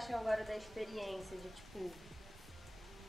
acham agora da experiência de, tipo,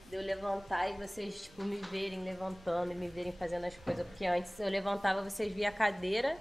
de eu levantar e vocês, tipo, me verem levantando e me verem fazendo as coisas? Porque antes eu levantava, vocês via a cadeira,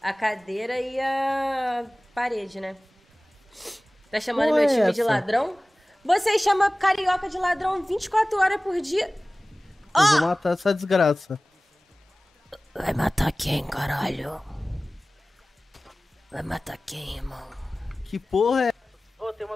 a cadeira e a parede, né? Tá chamando meu é time de ladrão? Vocês chamam carioca de ladrão 24 horas por dia. Eu vou matar essa desgraça. Vai matar quem, caralho? Vai matar quem, irmão? Que porra é?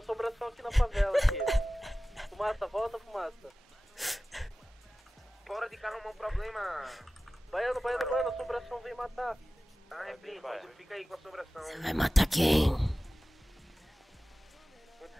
Assombração aqui na favela aqui. fumaça, volta, fumaça. Bora de carro arrumar um problema. Baiano, baiano, baiano, assombração vem matar. Ah, é bem, fica aí com a assombração. Vai matar quem?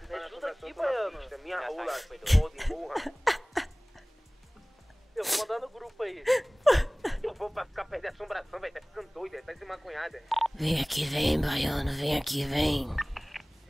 Me ajuda aqui, baiano. Minha rola, foda burra. Eu vou mandar no grupo aí. Eu vou pra ficar perto da assombração, velho. Tá ficando doida, tá desmaconhada. Vem aqui, vem, baiano, vem aqui, vem.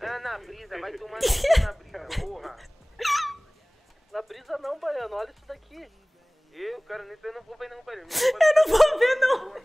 Ah, na brisa, vai tomar na brisa, porra. Na brisa não, baiano, olha isso daqui. Eu, cara, nem- eu não vou ver não, velho. Eu não vou ver, não.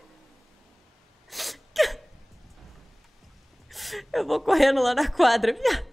Eu vou correndo lá na quadra, viado.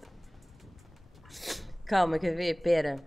Calma, quer ver? Pera.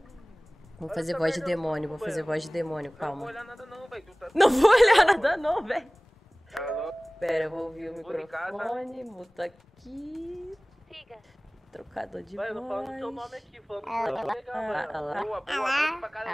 Vou fazer voz de demônio, vou fazer voz de demônio, Não vou calma. olhar nada não, velho. Tá... Não vou olhar nada não, velho. Pera, eu vou ouvir o microfone, muta aqui. Siga. Trocador de Baiano, falando teu voz. nome aqui, falando Ah, pegar, ah, baiano. ah, Boa, boa, pra casa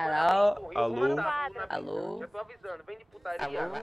Alô? brisa. Alô? Já tô avisando, vem de putaria. Alô?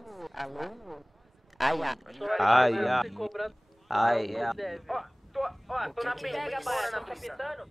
Ai, ai. Ai, Ai, ai. Ai, ai. Ó, tô, ó, tô na pista, é vem embora na pista.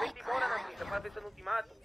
Vem embora na pista, pra ver se eu não te mato.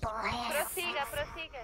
Prossiga, prossiga.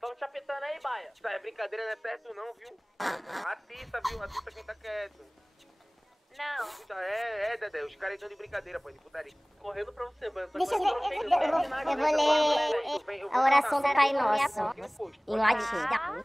Tão te apitando aí, baia. Tá, é brincadeira, não é perto não, viu? Atista, viu? Atista quem tá quieto. Não. Puta, é, é, Dedé, os caras estão de brincadeira, pô, de putaria. Correndo pra você, mano. Deixa eu ver, eu, eu, eu, eu vou ler a oração do Pai Nosso em latim.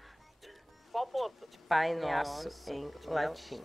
Qual posto? Pai Nosso em latim.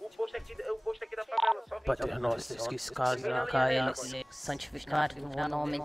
O posto aqui, o posto aqui da favela, só vem. Pai nosso, que se casa Vem na linha caia. Santificado o nome O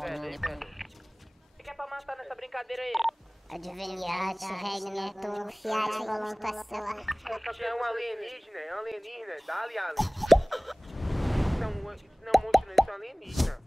que que é pra matar nessa brincadeira aí? Adveniat, regnetum, fiat voluntas sua. Isso é um alienígena, é um alienígena, dá-lhe isso não é um monstro, não, isso é um alienígena.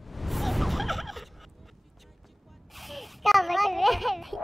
Calma, que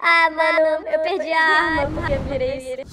Ah, mano, eu perdi a arma porque eu virei.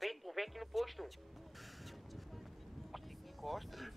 Vem, pô, vem aqui no posto.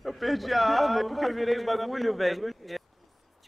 Eu perdi a arma porque eu virei um bagulho, velho.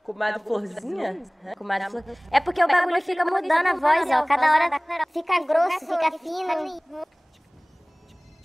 Comadre Florzinha? Comadre Flor- É porque o bagulho fica mudando a voz, ó. Cada hora fica grosso, fica fino.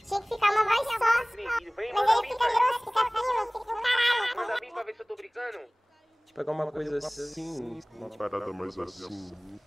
Tinha que ficar uma voz só. Mas ele fica grosso, fica fino, fica do caralho. Manda vir pra ver se eu tô brincando. Pegar uma coisa assim. Uma parada mais assim.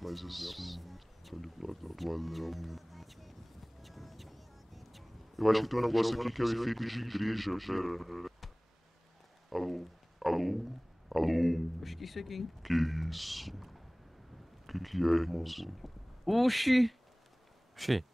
Mais assim. Tá ligado? Do anão. Eu acho que tem um negócio aqui que é o efeito de igreja, pera. Alô? Alô? Que isso aqui, hein? Que isso? Que que é, irmãozinho? Oxi. Oxi.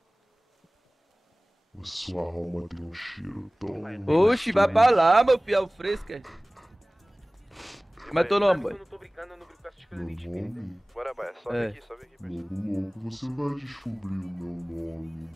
A sua alma tem um cheiro tão... Oxi, vai pra lá, meu piau fresco. é. Como é teu nome, boy? Eu não tô brincando, eu não brinco com essas coisas Meu de nome? Bora, Baia, sobe É. aqui, sobe aqui. Logo, logo você vai descobrir o meu nome.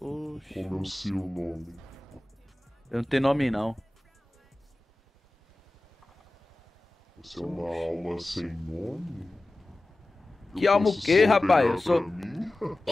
Oxi. Como é o seu nome? Eu não tenho nome, não. Você é uma alma sem nome? Que alma o quê, rapaz? Eu sou-?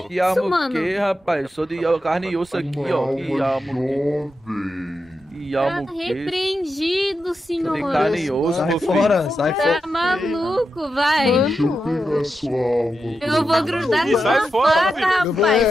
Que alma o quê, rapaz? Eu sou de carne e osso aqui, Uma ó. Que alma alma jovem. Que alma o Tá quê? repreendido, Sou senhor. de carne e osso, Sai fora, sai Tá fora. maluco, vai. Deixa eu pegar sua alma. Eu vou grudar sai uma fora, rapaz.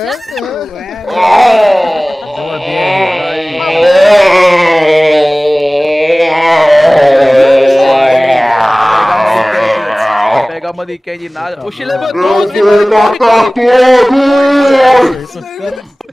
Pegar uma de quem de nada. Oxi, levantou. Eu vou matar todos!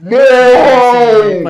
Morram!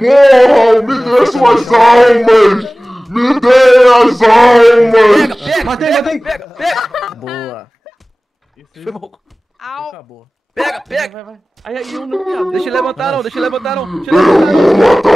Morram! Me dê suas almas! Me dê as almas! Pega, Matei, matei. pega, pega. Boa. Foi bom. Acabou. Pega, pega. Vai, vai. Ai, ai, eu não, viado. Deixa ele levantar, não. Deixa ele levantar, não. Deixa ele levantar.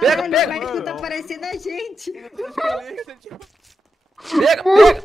Pega, pega. Como é que tu tá parecendo a gente? Pega, pega.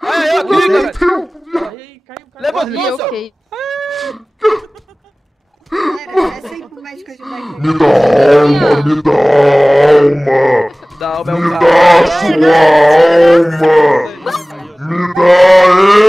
Ai, ai, aqui, cara. Ai, Levanta, Ok, moça. ok. Galera, é sempre o médico ajudar Me dá alma, me dá alma. Dá Me dá sua alma. Me dá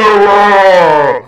ela.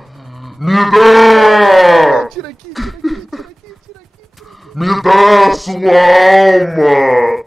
Me dá. Tira aqui, tira aqui, tira aqui, tira aqui. Me dá sua alma.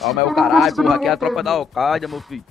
Dá o meu caralho, porra. Aqui é a tropa da Alcádia, meu filho.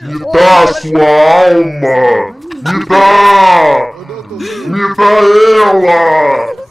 Me dá sua alma. Me dá. Me dá ela.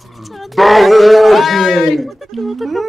Dá logo.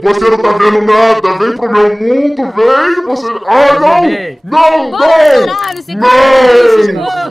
Você não tá vendo nada. Vem pro meu mundo, vem. Você. Ah, não. Não, não. Caralho, você Não!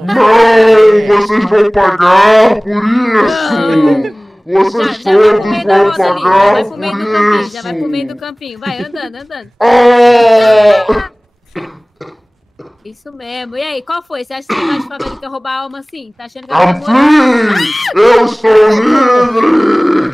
Não! Vocês vão pagar por isso! Vocês Já, já vai pro todos meio da vão roça ali, já pagar vai pro meio do por campinho, já vai pro meio do isso! campinho. Vai, andando, andando. Ah! Isso mesmo. E aí, qual foi? Você acha que você vai de favela quer roubar a alma assim? Tá achando que ela morar? Afim! Eu estou livre!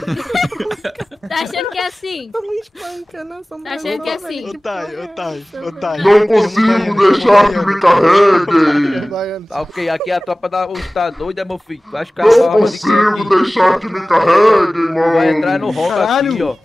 Tá achando que é assim? Me espanca, não. Sou Tá achando que é assim? Otário, otário, otário. Não consigo deixar que me carreguem! Tá ok, aqui é a tropa da. Tá doido, é, meu filho? Tu acha que a Não consigo aqui? deixar que me carreguem, Tu vai entrar no mano! rock aqui, ó.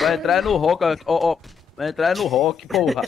Vai entrar no rock, ó, ó. Vai entrar no rock, porra.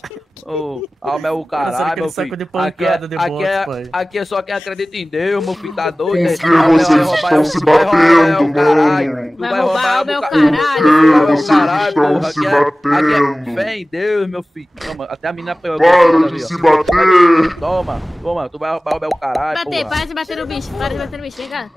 Ô, alma é o caralho, meu saco filho. de aqui, é, de aqui, é, pai. aqui é só quem acredita em Deus, meu filho. Tá doido? Por é? que vocês estão se é o batendo, mano? Tu Vai roubar o meu ca- caralho. Roubar o Vocês caralho, estão se é, batendo. é fé em Deus, meu filho. Toma, até a menina apanhou. Para de se bater! Toma, toma, tu vai roubar o meu caralho, Bater, porra. para de bater no bicho, para de bater no bicho, vem cá.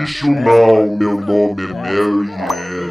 Bicho não, meu nome é Mary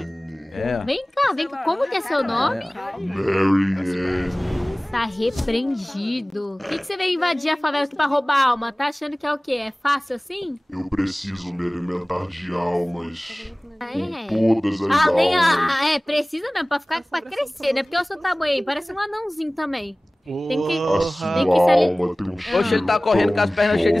Ann. É. Vem cá, vem cá. Como que é seu nome? Mary Ann. Tá repreendido. O que, que você veio invadir a favela aqui pra roubar alma? Tá achando que é o quê? É fácil assim? Eu preciso me alimentar de almas. É. Com todas as Ah, nem almas. a... É, precisa mesmo, pra ficar pra crescer, né? Porque o seu tamanho aí parece um anãozinho também. Tem que- A Porra. sua Tem que se ali- um Oxe, ele tá correndo com as pernas cheias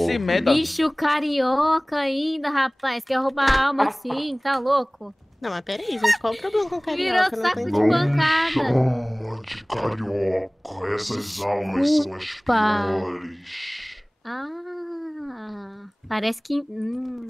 de cimento. Bicho carioca ainda, rapaz. Quer roubar a alma assim, tá louco? Não, mas peraí, gente, qual o problema com Virou carioca? Não saco de Não pancada. chama de carioca. Essas almas são as piores. Ah, parece que. Hum.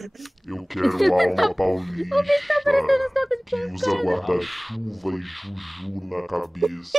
Eu quero alma paulista que usa guarda-chuva e juju na cabeça.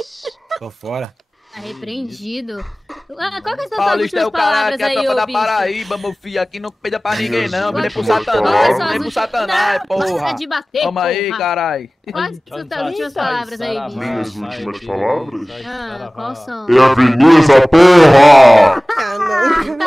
Tô fora. Tá repreendido. Ah, qual que é a sua Paulista é últimas o caralho, palavras aqui é a aí, tropa da bicho? Paraíba, meu filho. Aqui não peida pra ninguém, não. Vem pro que Satanás, vem pro Satanás, porra. de bater, Toma aí, caralho. Quais são as suas últimas palavras aí, bicho? Minhas últimas palavras? Ah, qual são? É a Veneza, porra! Ah, não.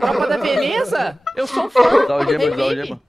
Tropa da Veneza? Eu sou fã. Dá o gema, dá o gema.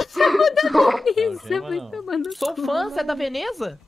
Isso é muito mano. Sou fã, você é da Veneza?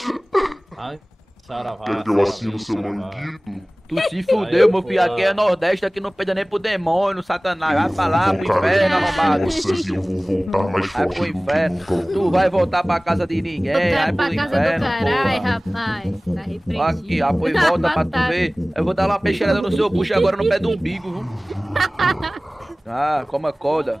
Quer que eu assino seu manguito? Tu se fudeu, meu filho. Aqui é Nordeste, aqui não peida nem pro demônio, Satanás. Vai pra lá, pro inferno, arrombado. vocês eu vou voltar mais Vai forte pro inferno. Tu vai voltar pra casa de ninguém, vai pro pra casa do inferno, caralho, rapaz. Tá repreendido. Aqui, apoio e volta pra tu ver. Eu vou dar uma peixeirada no seu bucho agora no pé do umbigo, viu? Ah, como acorda.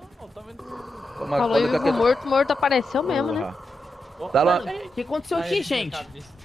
Como Falou acorda e com o aquele... morto, morto apareceu mesmo, né? Dá lá... O que aconteceu aqui, gente?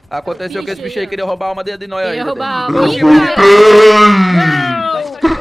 Aconteceu que esse bicho aí queria roubar a alma dele de nós Queria ainda. roubar!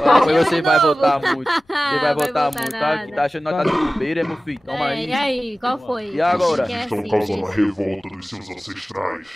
Ah, pois você vai votar muito. Você Vai votar muito, tá? tá achando que nós tá de bobeira, é, meu filho? Toma É, e aí. aí, qual foi? E agora? É Estão causando a revolta dos seus ancestrais.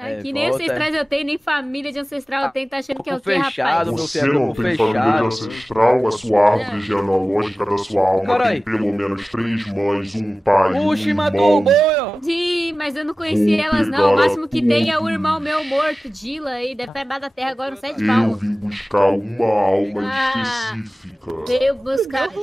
É, que É, nem volta, ancestrais eu tenho, nem família de ancestral eu tenho, tá achando que é o quê, fechado, rapaz? Você não tem família fechado. ancestral, a sua árvore genealógica da sua alma Carai. tem pelo menos três mães, um pai, Puxa, um matou o irmão. boi, ó. Sim, mas eu não conheci elas não. O máximo que tudo. tem é o irmão meu morto, Dila, aí deve estar embaixo da terra agora, não sai de Eu pau. vim buscar uma alma Ah. específica. Veio buscar.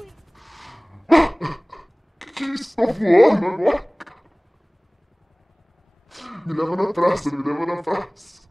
Que isso? Tá voando agora? Me leva na praça, me leva na praça.